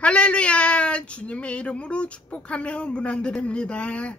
할렐루야! 주님의 이름으로 축복하며 문안드립니다.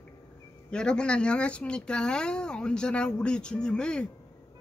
여러분 안녕하십니까? 언제나 우리 주님을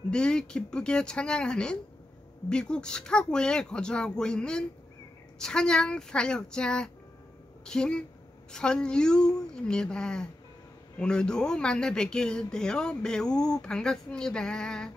늘 기쁘게 찬양하는 미국 시카고에 거주하고 있는 찬양 사역자 김선유입니다. 오늘도 만나 뵙게 되어 매우 반갑습니다.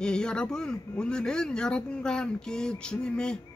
예, 여러분 오늘은 여러분과 함께 주님의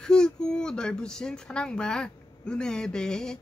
크고 넓으신 사랑과 은혜에 대해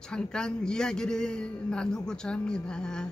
잠깐 이야기를 나누고자 합니다.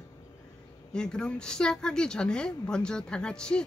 예, 그럼 시작하기 전에 먼저 다 같이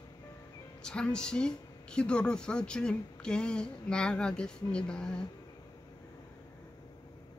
잠시 기도로서 주님께 나아가겠습니다.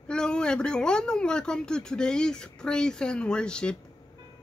Hello everyone, welcome to today's praise and worship.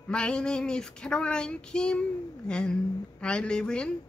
My name is Caroline Kim and I live in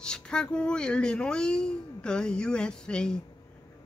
Chicago, Illinois, the USA.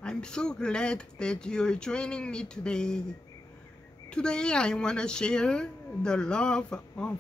I'm so glad that you're joining me today. Today I want to share the love of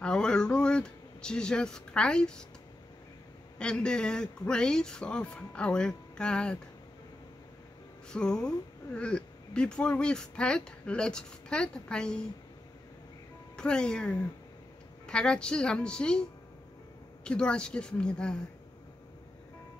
our Lord Jesus Christ and the grace of our God. So, before we start, let's start by prayer. 다 같이 잠시 기도하시겠습니다.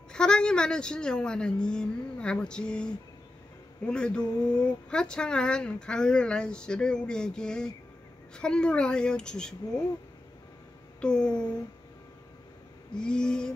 사랑이 많으신 여호와 하나님 아버지. 오늘도 화창한 가을 날씨를 우리에게 선물하여 주시고 또 이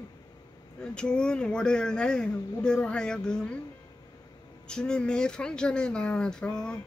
좋은 월요일날 우리로 하여금 주님의 성전에 나와서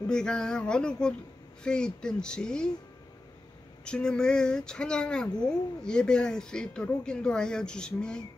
우리가 어느 곳에 있든지 주님을 찬양하고 예배할 수 있도록 인도하여 주심에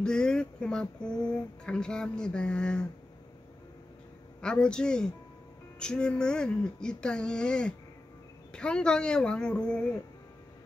늘 고맙고 감사합니다. 아버지, 주님은 이 땅에 평강의 왕으로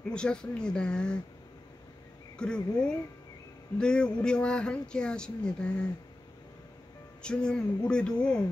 오셨습니다. 그리고 늘 우리와 함께 하십니다. 주님, 우리도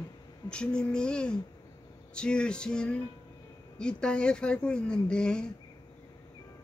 주님이 지으신 이 땅에 살고 있는데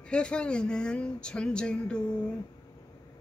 세상에는 전쟁도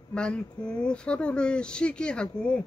많고 서로를 시기하고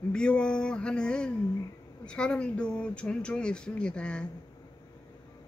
미워하는 사람도 종종 있습니다.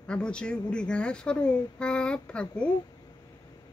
아버지 우리가 서로 화합하고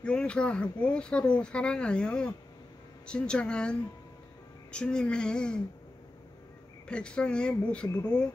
용서하고 서로 사랑하여 진정한 주님의 백성의 모습으로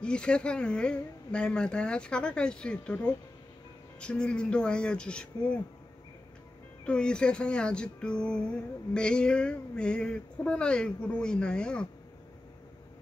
이 세상을 날마다 살아갈 수 있도록 주님 인도하여 주시고 또 이 세상에 아직도 매일매일 코로나19로 인하여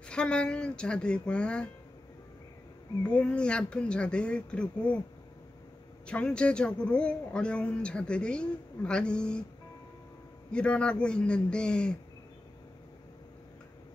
사망자들과 몸이 아픈 자들 그리고 경제적으로 어려운 자들이 많이 일어나고 있는데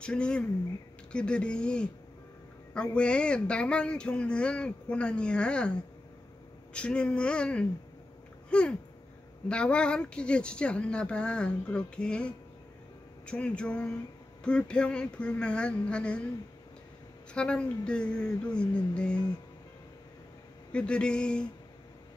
주님 그들이 아, 왜 나만 겪는 고난이야? 주님은 흥 나와 함께 계시지 않나봐 그렇게 종종 불평 불만하는 사람들도 있는데 그들이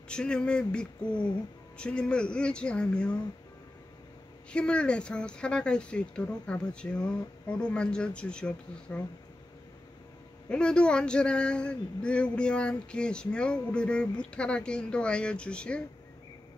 주님을 믿고 주님을 의지하며 힘을 내서 살아갈 수 있도록 아버지여 어루만져 주시옵소서. 오늘도 언제나 늘 우리와 함께 계시며 우리를 무탈하게 인도하여 주실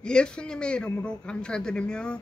예수님의 이름으로 감사드리며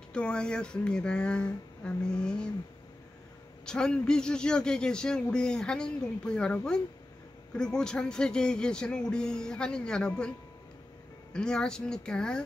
기도하였습니다. 아멘. 전 미주 지역에 계신 우리 한인 동포 여러분, 그리고 전 세계에 계시는 우리 한인 여러분, 안녕하십니까?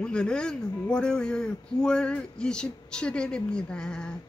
오늘은 월요일 9월 27일입니다.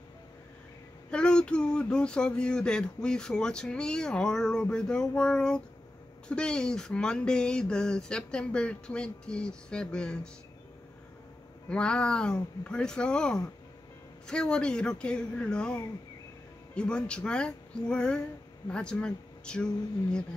Hello to those of you that who is watching me all over the world. Today is Monday, the September 27th. 와우, 벌써 세월이 이렇게 흘러 이번 주가 9월 마지막 주입니다.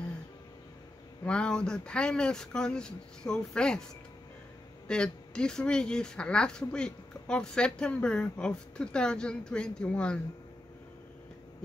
Wow, the time has gone so fast that this week is last week of September of 2021.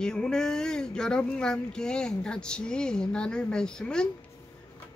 예, 오늘 여러분과 함께 같이 나눌 말씀은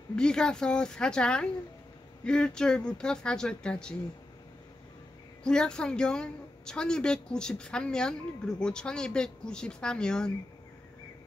미가서 4장 1절부터 4절까지 구약성경 1293면 그리고 1294면에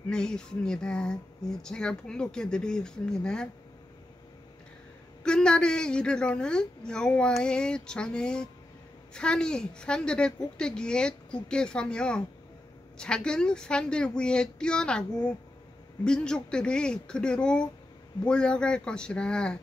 있습니다. 예, 제가 봉독해 드리겠습니다. 끝날에 이르러는 여호와의 전에 산이 산들의 꼭대기에 굳게 서며 작은 산들 위에 뛰어나고 민족들이 그리로 몰려갈 것이라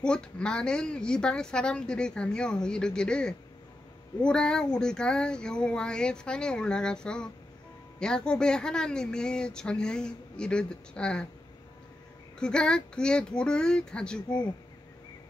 곧 많은 이방 사람들이 가며 이르기를 오라 우리가 여호와의 산에 올라가서 야곱의 하나님의 전에 이르자. 그가 그의 돌을 가지고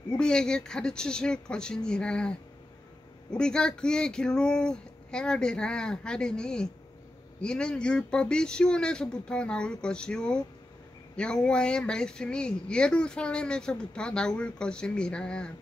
우리에게 가르치실 것이니라. 우리가 그의 길로 행하리라 하리니 이는 율법이 시온에서부터 나올 것이요 여호와의 말씀이 예루살렘에서부터 나올 것임이라.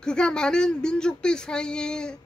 그가 많은 민족들 사이에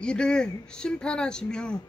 이를 심판하시며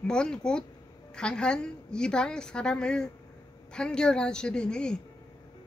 먼 곳 강한 이방 사람을 판결하시리니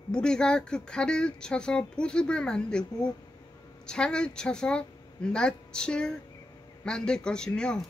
무리가 그 칼을 쳐서 보습을 만들고 창을 쳐서 낯을 만들 것이며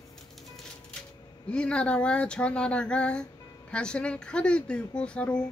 이 나라와 저 나라가 다시는 칼을 들고 서로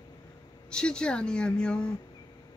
치지 아니하며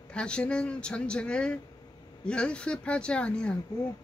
다시는 전쟁을 연습하지 아니하고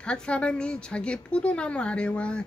각 사람이 자기 포도나무 아래와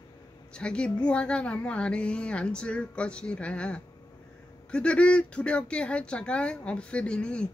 자기 무화과 나무 아래에 앉을 것이라. 그들을 두렵게 할 자가 없으리니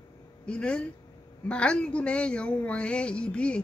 이는 만군의 여호와의 입이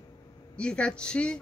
이같이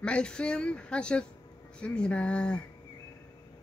말씀하셨 습니다.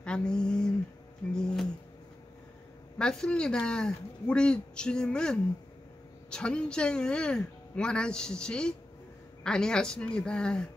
아멘. 예. 맞습니다. 우리 주님은 전쟁을 원하시지 아니하십니다.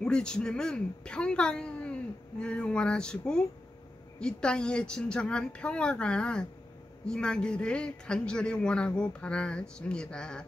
우리 주님은 평강을 원하시고 이 땅에 진정한 평화가 임하기를 간절히 원하고 바라십니다.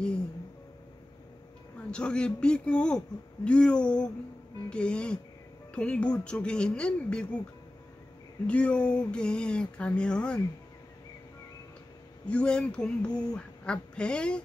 예. 저기 미국 뉴욕 의 동부 쪽에 있는 미국 뉴욕에 가면 유엔 본부 앞에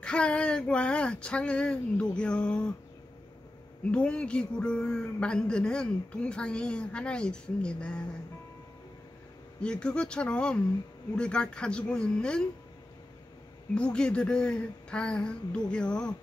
칼과 창을 녹여 농기구를 만드는 동상이 하나 있습니다. 예, 그것처럼 우리가 가지고 있는 무기들을 다 녹여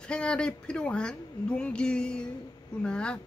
생활에 필요한 농기구나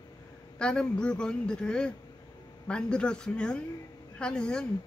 다른 물건들을 만들었으면 하는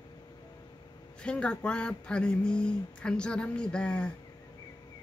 생각과 바람이 간절합니다.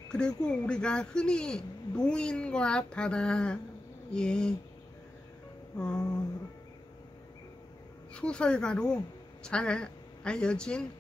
그리고 우리가 흔히 노인과 바다의 어, 소설가로 잘 알려진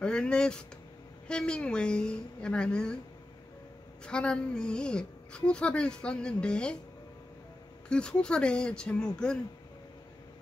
얼네스트 헤밍웨이라는 사람이 소설을 썼는데 그 소설의 제목은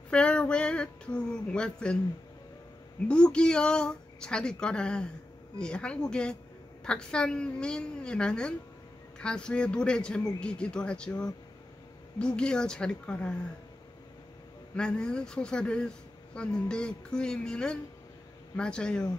Farewell to Weapon 무기여 잘 있거라. 예, 한국의 박산민이라는 가수의 노래 제목이기도 하죠. 무기여 잘 있거라. 라는 소설을 썼는데 그 의미는 맞아요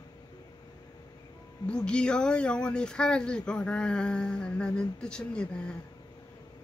무기여 영원히 사라질 거라 라는 뜻입니다.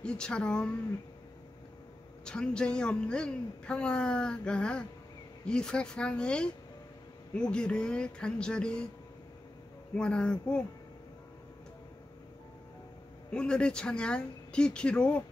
이처럼 전쟁이 없는 평화가 이 세상에 오기를 간절히 원하고 오늘의 찬양 디키로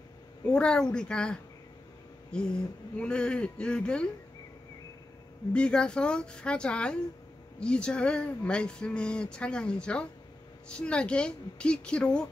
오라 우리가. 예, 오늘 읽은 미가서 4장 2절 말씀의 찬양이죠. 신나게 디키로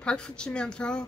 박수치면서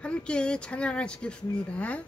함께 찬양하시겠습니다.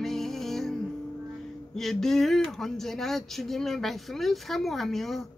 아멘 예, 늘 언제나 주님의 말씀을 사모하며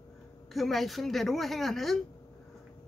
그 말씀대로 행하는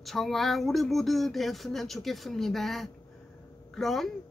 저와 우리 모두 되었으면 좋겠습니다. 그럼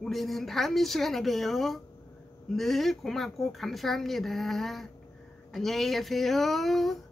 우리는 다음 이 시간에 봬요. 늘 고맙고 감사합니다. 안녕히 계세요.